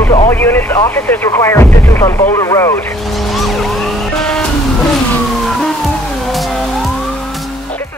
Central to all units. Officers require assistance on Boulder Road.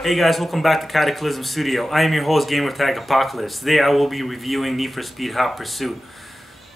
Hey guys, welcome back to Cataclysm Studio. I am your host, Gamertag Apocalypse. Today I will be reviewing Need for Speed Hot Pursuit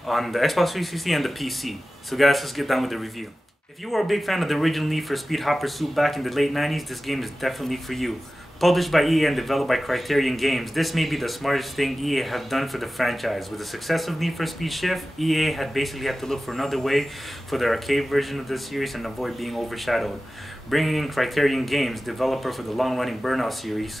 on the Xbox 360 and the PC. So guys, let's get down with the review. If you were a big fan of the original Need for Speed Hot Pursuit back in the late 90s, this game is definitely for you. Published by EA and developed by Criterion Games, this may be the smartest thing EA have done for the franchise. With the success of Need for Speed Shift, EA had basically had to look for another way for the arcade version of the series and avoid being overshadowed. Bringing in Criterion Games, developer for the long-running Burnout series,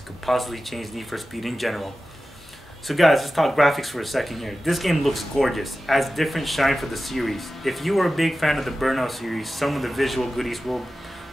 could possibly change Need for Speed in general. So guys, let's talk graphics for a second here. This game looks gorgeous, adds different shine for the series. If you are a big fan of the Burnout series, some of the visual goodies will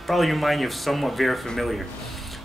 probably remind you of somewhat very familiar.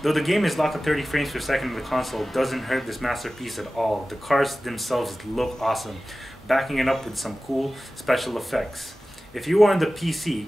Though the game is locked at 30 frames per second on the console, doesn't hurt this masterpiece at all. The cars themselves look awesome, backing it up with some cool special effects. If you are on the PC,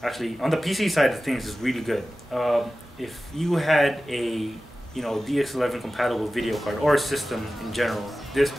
actually on the PC side of things is really good. Um, if you had a you know DX11 compatible video card or a system in general, this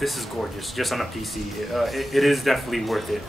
this is gorgeous just on a PC. Uh, it, it is definitely worth it.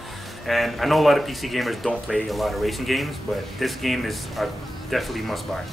And I know a lot of PC gamers don't play a lot of racing games, but this game is a definitely must buy.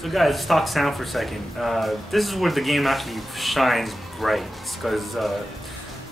So guys, let's talk sound for a second. Uh, this is where the game actually shines bright, because uh,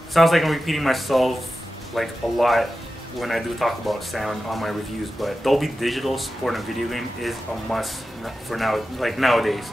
sounds like I'm repeating myself like a lot when I do talk about sound on my reviews, but Dolby Digital support in a video game is a must for now, like nowadays,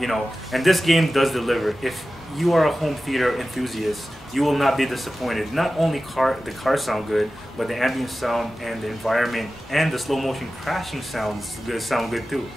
you know. And this game does deliver. If you are a home theater enthusiast, you will not be disappointed. Not only car the cars sound good, but the ambient sound and the environment and the slow motion crashing sounds good sound good too.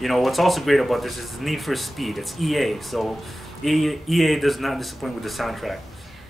You know, what's also great about this is the Need for Speed. It's EA, so EA, EA does not disappoint with the soundtrack.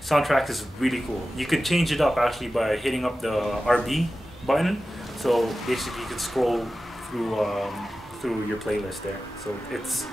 Soundtrack is really cool. You could change it up actually by hitting up the RB button. So basically you can scroll through um, through your playlist there. So it's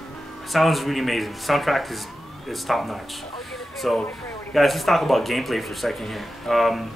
sounds really amazing. Soundtrack is is top notch. So guys, let's talk about gameplay for a second here. Um,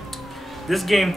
this game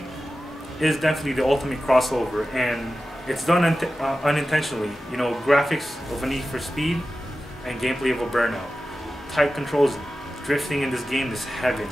is definitely the ultimate crossover and it's done un uh, unintentionally. You know, graphics of a Need for Speed and gameplay of a Burnout. Tight controls, drifting in this game is heaven.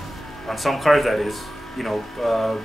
On some cars, that is. You know, uh,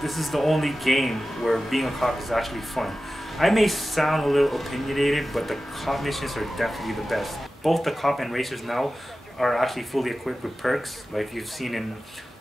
this is the only game where being a cop is actually fun. I may sound a little opinionated, but the cop missions are definitely the best. Both the cop and racers now are actually fully equipped with perks, like you've seen in,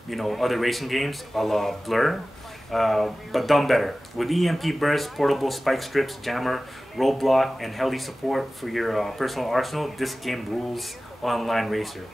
you know, other racing games, a la Blur, uh, but done better. With EMP burst, portable spike strips, jammer, roadblock, and heli support for your uh, personal arsenal, this game rules online racer.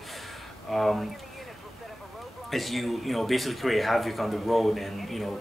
Um, as you you know basically create havoc on the road, and you know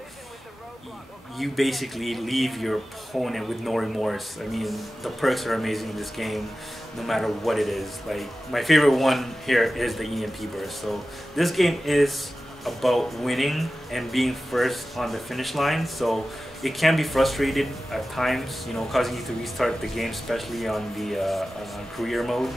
you basically leave your opponent with no remorse. I mean, the perks are amazing in this game, no matter what it is. Like my favorite one here is the EMP burst. So this game is about winning and being first on the finish line. So it can be frustrated at times, you know, causing you to restart the game, especially on the uh, on career mode,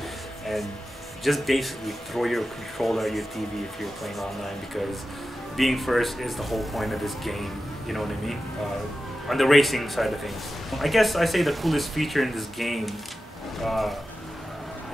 and just basically throw your controller at your TV if you're playing online because being first is the whole point of this game. You know what I mean? Uh, on the racing side of things, I guess I say the coolest feature in this game uh,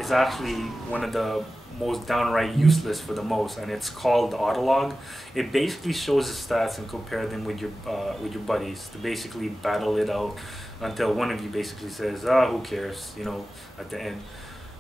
is actually one of the most downright useless for the most, and it's called Autolog. It basically shows the stats and compare them with your uh, with your buddies to basically battle it out until one of you basically says, "Ah, who cares?" You know, at the end,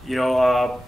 you know. Uh,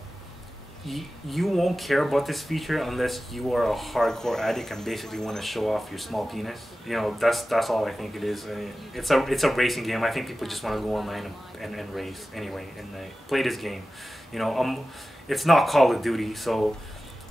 you, you won't care about this feature unless you are a hardcore addict and basically want to show off your small penis. You know, that's that's all I think it is. I mean, it's a it's a racing game. I think people just want to go online and, and, and race anyway and uh, play this game. You know, um, it's not Call of Duty, so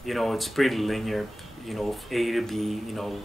you know it's pretty linear. You know, A to B. You know,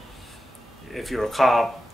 if you're a cop,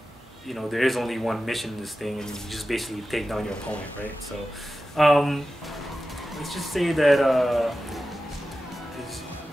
you know there is only one mission in this thing, and you just basically take down your opponent, right? So, um, let's just say that. Uh,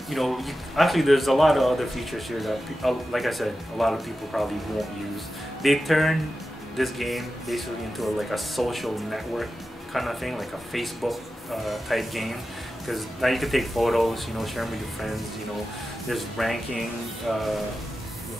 you know, you, actually, there's a lot of other features here that, uh, like I said, a lot of people probably won't use. They turn this game basically into a, like a social network kind of thing, like a Facebook uh, type game because now you can take photos, you know, share them with your friends. You know, there's ranking, uh,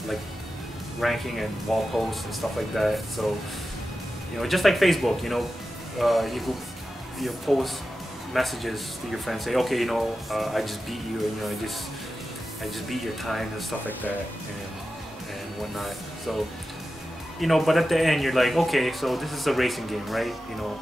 like ranking and wall posts and stuff like that. So, you know, just like Facebook, you know, uh, you go, you post messages to your friends, say, okay, you know, uh, I just beat you, and you know, I just and just beat your time and stuff like that and and whatnot. So you know, but at the end you're like, okay, so this is a racing game, right? You know.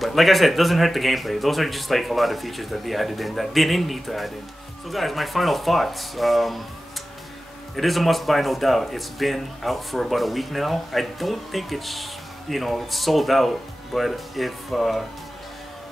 But like I said, it doesn't hurt the gameplay. Those are just like a lot of features that they added in that they didn't need to add in. So guys, my final thoughts. Um, it is a must buy, no doubt. It's been out for about a week now. I don't think it's, you know, it's sold out, but if, uh,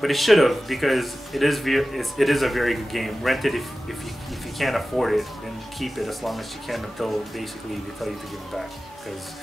but it should have because it is it is a very good game. Rent it if, if you if you can't afford it, then keep it as long as you can until basically they tell you to give it back because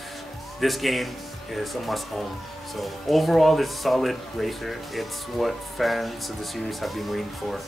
this game is a must own. So overall, it's a solid racer. It's what fans of the series have been waiting for,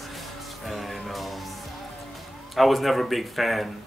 and um, I was never a big fan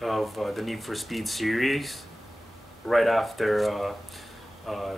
of uh, the Need for Speed series. Right after uh, uh,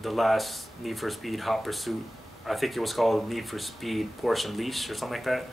the last Need for Speed Hot Pursuit, I think it was called Need for Speed Porsche Unleashed or something like that.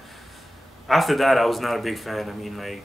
After that, I was not a big fan. I mean, like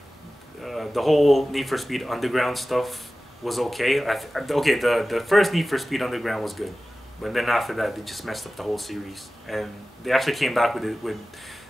uh, the whole Need for Speed Underground stuff was okay. Th- okay, the the first Need for Speed Underground was good, but then after that, they just messed up the whole series. And they actually came back with it with,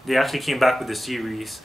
they actually came back with the series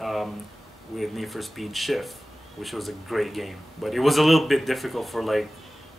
um, with Need for Speed Shift, which was a great game. But it was a little bit difficult for like,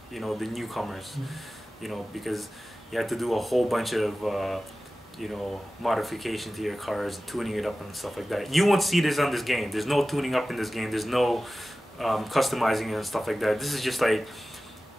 you know, the newcomers, mm-hmm. you know, because you had to do a whole bunch of, uh, you know, modification to your cars, tuning it up and stuff like that. You won't see this on this game. There's no tuning up in this game. There's no um, customizing and stuff like that. This is just like,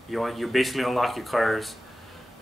you want, you basically unlock your cars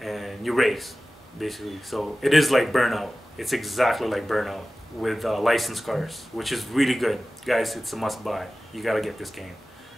and you race, basically. So it is like Burnout. It's exactly like Burnout with uh, licensed cars, which is really good. Guys, it's a must buy. You gotta get this game.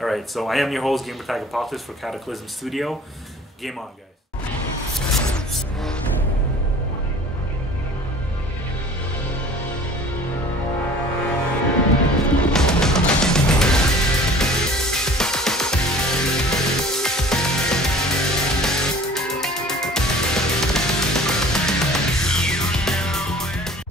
Alright, so I am your host, Gamer Tag Apocalypse for Cataclysm Studio. Game on, guys.